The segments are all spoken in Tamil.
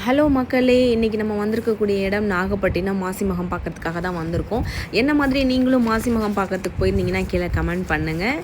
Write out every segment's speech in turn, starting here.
ஹலோ மக்களே இன்றைக்கி நம்ம வந்திருக்கக்கூடிய இடம் நாகப்பட்டினம். மாசிமகம் பார்க்கறதுக்காக தான் வந்திருக்கோம். என்ன மாதிரி நீங்களும் மாசிமகம் பார்க்கறதுக்கு போயிருந்தீங்கன்னா கீழே கமெண்ட் பண்ணுங்கள்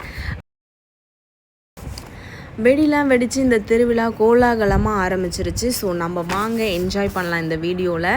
வெடிலாம் வெடித்து இந்த திருவிழா கோலாகலமாக ஆரம்பிச்சிருச்சு. ஸோ நம்ம வாங்க என்ஜாய் பண்ணலாம் இந்த வீடியோவில்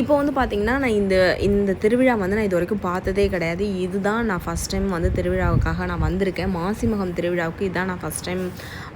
இப்போ வந்து பார்த்திங்கன்னா நான் இந்த இந்த திருவிழா வந்து நான் இது வரைக்கும் பார்த்ததே கிடையாது. இதுதான் நான் ஃபஸ்ட் டைம் வந்து திருவிழாவுக்காக நான் வந்திருக்கேன். மாசிமகம் திருவிழாவுக்கு இதுதான் நான் ஃபஸ்ட் டைம்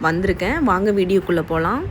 வந்திருக்கேன். வாங்க வீடியோக்குள்ளே போகலாம்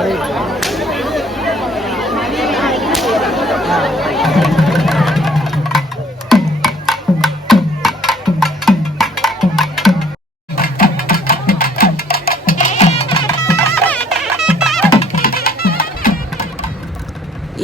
Thank you.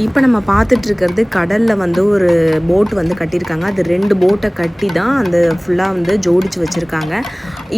இப்போ நம்ம பார்த்துட்டு இருக்கிறது கடலில் வந்து ஒரு போட் வந்து கட்டியிருக்காங்க. அது ரெண்டு போட்டை கட்டி தான் அந்த ஃபுல்லாக வந்து ஜோடிச்சு வச்சுருக்காங்க.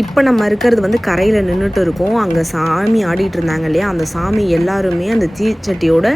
இப்போ நம்ம இருக்கிறது வந்து கரையில் நின்றுட்டு இருக்கோம். அங்கே சாமி ஆடிட்டு இருந்தாங்க இல்லையா? அந்த சாமி எல்லாருமே அந்த தீச்சட்டியோட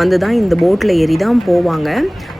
வந்து தான் இந்த போட்டில் ஏறி தான் போவாங்க.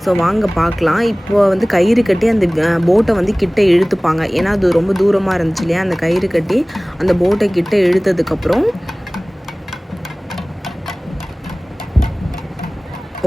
ஸோ வாங்க பார்க்கலாம். இப்போ வந்து கயிறு கட்டி அந்த போட்டை வந்து கிட்ட இழுத்துப்பாங்க. ஏன்னா அது ரொம்ப தூரமாக இருந்துச்சு இல்லையா? அந்த கயிறு கட்டி அந்த போட்டை கிட்ட இழுத்ததுக்கப்புறம்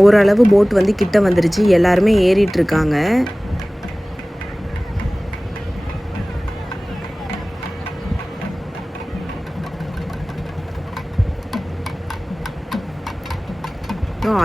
ஓரளவு போட் வந்து கிட்ட வந்துருச்சு. எல்லாருமே ஏறிட்டு இருக்காங்க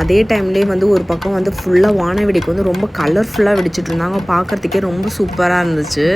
அதே டைம்லேயே வந்து ஒரு பக்கம் வந்து ஃபுல்லாக வான வெடிக்கு வந்து ரொம்ப கலர்ஃபுல்லாக வெடிச்சிட்டு இருந்தாங்க பார்க்குறதுக்கே ரொம்ப சூப்பராக இருந்துச்சு.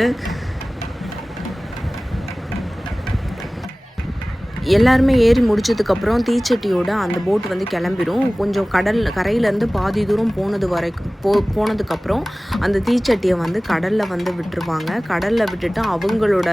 எல்லாருமே ஏறி முடிச்சதுக்கப்புறம் தீச்சட்டியோட அந்த போட் வந்து கிளம்பிடும் கொஞ்சம் கடல் கரையிலேருந்து பாதி தூரம் போனது வரைக்கும் போ போனதுக்கப்புறம் அந்த தீச்சட்டியை வந்து கடலில் வந்து விட்டுருவாங்க. கடலில் விட்டுட்டு அவங்களோட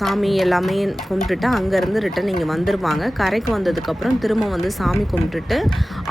சாமி எல்லாமே கும்பிட்டுட்டு அங்கேருந்து ரிட்டன் இங்கே வந்துடுவாங்க கரைக்கு வந்ததுக்கப்புறம் திரும்ப வந்து சாமி கும்பிட்டுட்டு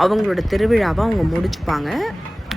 அவங்களோட திருவிழாவை அவங்க முடிச்சுப்பாங்க.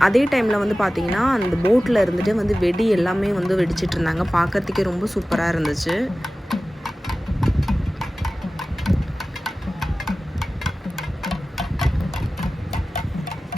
அதே டைமில் வந்து பார்த்திங்கன்னா அந்த போட்டில் இருந்துட்டு வந்து வெடி எல்லாமே வந்து வெடிச்சிட்டு இருந்தாங்க. பார்க்கறதுக்கே ரொம்ப சூப்பராக இருந்துச்சு.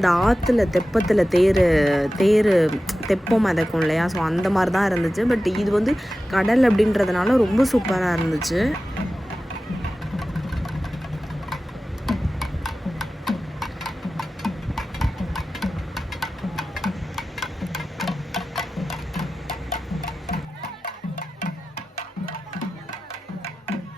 இந்த ஆற்றுல தெப்பத்தில் தேர் தேர் தெப்பம் மிதக்கும் இல்லையா? ஸோ அந்த மாதிரி தான் இருந்துச்சு. பட் இது வந்து கடல் அப்படின்றதுனால ரொம்ப சூப்பராக இருந்துச்சு.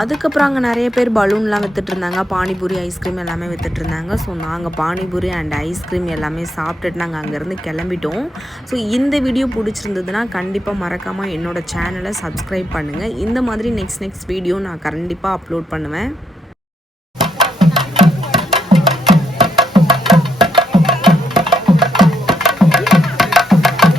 அதுக்கப்புறம் அங்கே நிறைய பேர் பலூன்லாம் விற்றுட்டு இருந்தாங்க பானிபூரி ஐஸ்கிரீம் எல்லாமே விற்றுட்டு இருந்தாங்க ஸோ நாங்கள் பானிபூரி அண்ட் ஐஸ்கிரீம் எல்லாமே சாப்பிட்டுட்டு நாங்கள் அங்கேருந்து கிளம்பிட்டோம். ஸோ இந்த வீடியோ பிடிச்சிருந்ததுன்னா கண்டிப்பாக மறக்காமல் என்னோடய சேனலை சப்ஸ்கிரைப் பண்ணுங்கள் இந்த மாதிரி நெக்ஸ்ட் நெக்ஸ்ட் வீடியோ நான் கண்டிப்பாக அப்லோட் பண்ணுவேன்.